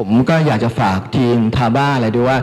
ผมก็อยากจะฝากทีมทาบ้าอะไรด้วยว่า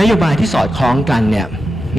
นโยบายที่สอดคล้องกันเนี่ย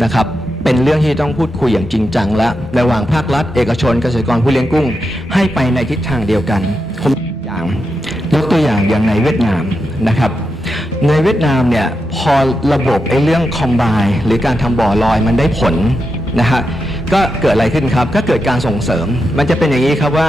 นะครับเป็นเรื่องที่ต้องพูดคุยอย่างจริงจังและระหว่างภาครัฐ เอกชนเกษตรกรผู้เลี้ยงกุ้ง ให้ไปในทิศทางเดียวกันผมยกตัวอย่างยกตัวอย่างอย่างในเวียดนามนะครับ ในเวียดนามเนี่ยพอระบบไอ้เรื่องคอมไบหรือการทำบ่อลอยมันได้ผลนะฮะก็เกิดอะไรขึ้นครับ ก็เกิดการส่งเสริม มันจะเป็นอย่างนี้ครับว่า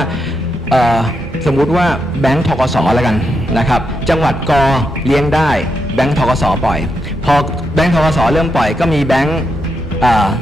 เอ่อสมมุติว่าแบงก์ทกสแล้วกันนะครับ จังหวัดกอเลี้ยงได้แบงก์ทกสปล่อย พอแบงก์ทกสเริ่มปล่อยก็มีแบงก์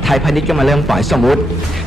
ไทยพาณิชย์ก็มาเริ่มปล่อยสมมุติ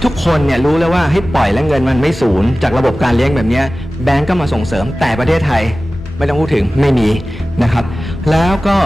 ทุกคนเนี่ยรู้แล้วว่าให้ปล่อยแล้วเงินมันไม่ศูนย์จากระบบการเลี้ยงแบบนี้แบงก์ก็มาส่งเสริมแต่ประเทศไทยไม่ต้องพูดถึงไม่มีนะครับ แล้วก็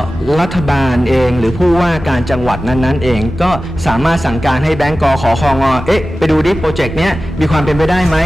รัฐบาลเองหรือผู้ว่าการจังหวัดนั้นๆ เองก็สามารถสั่งการให้แบงก์กอขอคองอเอ๊ะไปดูดิโปรเจกต์เนี้ยมีความเป็นไปได้ไหม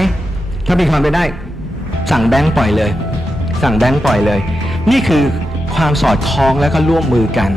ถ้ามีความเป็นได้ สั่งแบงก์ปล่อยเลย สั่งแบงก์ปล่อยเลย นี่คือความสอดคล้องและก็ร่วมมือกัน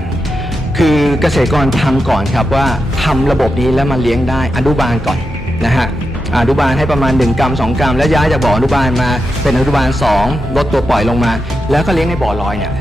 คือเกษตรกรทำก่อนครับว่าทำระบบนี้แล้วมันเลี้ยงได้อนุบาลก่อนนะฮะอนุบาลให้ประมาณ 1 กรัม 2 กรัม แล้วย้ายจากบ่ออนุบาลมาเป็นอนุบาล 2 ลดตัวปล่อยลงมา แล้วก็เลี้ยงในบ่อลอยเนี่ย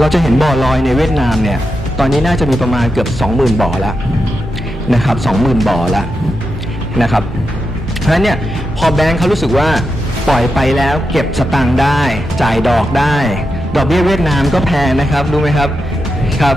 เราจะเห็นบ่อลอยในเวียดนามเนี่ยตอนนี้น่าจะมีประมาณเกือบ 20,000 บ่อแล้วนะครับ20,000 บ่อแล้วนะครับ ราะฉะนั้นเนี่ยพอแบงค์เขารู้สึกว่าปล่อยไปแล้วเก็บสตางค์ได้ จ่ายดอกได้ ดอกเบี้ยเวียดนามก็แพงนะครับรู้ไหมครับครับ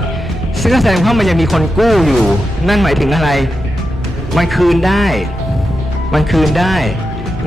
ซึ่งแสดงว่ามันยังมีคนกู้อยู่ นั่นหมายถึงอะไร มันคืนได้ มันคืนได้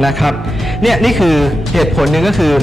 นะครับเนี่ยนี่คือเหตุผลหนึ่งก็คือ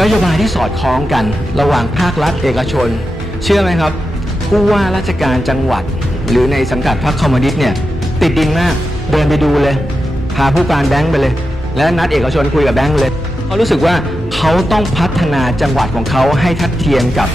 นโยบายที่สอดคล้องกัน ระหว่างภาครัฐเอกชน เชื่อไหมครับผู้ว่าราชการจังหวัด หรือในสังกัดพรรคคอมมิวนิสต์เนี่ยติดดินมากเดินไปดูเลยาผู้การแบงค์ไปเลย และนัดเอกชนคุยกับแบงค์เลยเขารู้สึกว่าเขาต้องพัฒนาจังหวัดของเขาให้ทัดเทียมกับ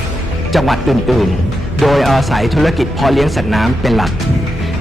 จังหวัดอื่นๆ โดยอาศัยธุรกิจเพอเลี้ยงสัตว์น้ำเป็นหลัก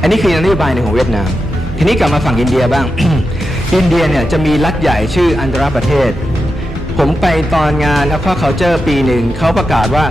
อันนี้คือนโยบายหนึ่งของเวียดนาม ทีนี้กลับมาฝั่งอินเดียบ้าง อินเดียเนี่ยจะมีรัฐใหญ่ชื่ออันตรประเทศ ผมไปตอนงาน Aquaculture ปีหนึ่งเขาประกาศว่า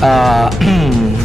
เ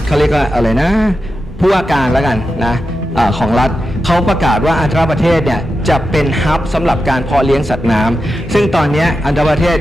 เขาเรียกว่าอะไรนะ ผู้ว่าการแล้วกันนะอของรัฐ เขาประกาศว่าอันตรประเทศเนี่ยจะเป็นฮับสำหรับการเพาะเลี้ยงสัตว์น้ำซึ่งตอนนี้อันตรประเทศ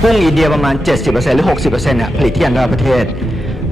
พุ่งอินเดียประมาณ 70%หรือ 60%เนี่ยผลิตที่อันตรประเทศ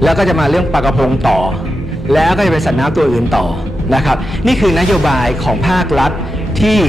แล้วก็จะมาเรื่องปลากระพงต่อ แล้วก็จะเป็นสัตว์น้ำตัวอื่นต่อนะครับนี่คือนโยบายของภาครัฐที่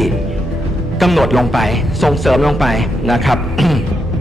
กำหนดลงไปส่งเสริมลงไปนะครับ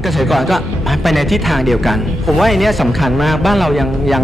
เกษตรกรก็ไปในทิศทางเดียวกัน ผมว่าอันเนี้ยสำคัญมากบ้านเรายังยัง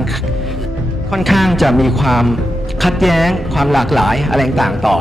ค่อนข้างจะมีความ คัดแย้งความหลากหลายอะไรต่างต่อ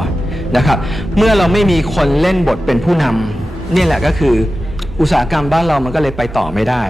นะครับ เมื่อเราไม่มีคนเล่นบทเป็นผู้นำนี่แหละก็คืออุตสาหกรรมบ้านเรามันก็เลยไปต่อไม่ได้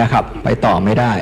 นะครับ ไปต่อไม่ได้